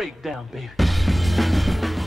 breakdown, baby.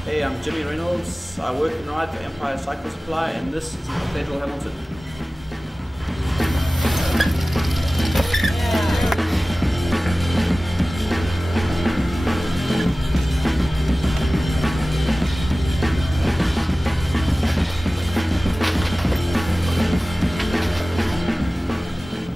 Hey, I'm Jimmy Reynolds. I work and ride for Empire Cycle Supply, and this is Federal Hamilton.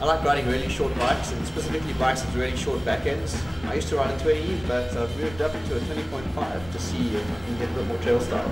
Like riding really short bikes, and specifically bikes with really short back ends. I used to ride a 20, but I've moved up to a 20.5 to see if I can get a bit more trail style.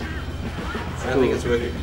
I don't think it's working.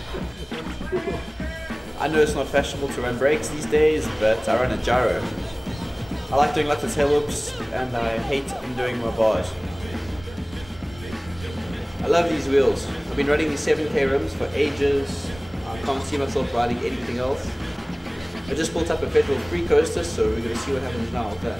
I know it's not fashionable to run brakes these days, but I run a gyro. I like doing lots of tailwhips, and I hate undoing my bars. I love these wheels. I've been riding these 7k rims for ages. I can't see myself riding anything else. I just built up a Federal free coaster, so we're going to see what happens now with that.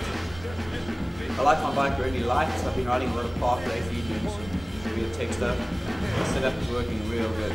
I like my bike really light. so I've been riding a lot of park lately, doing some weird tech stuff. The setup is working real good.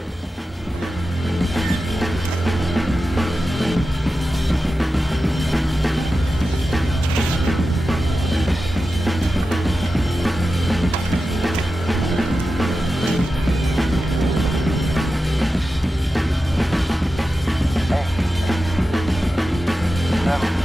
Yeah.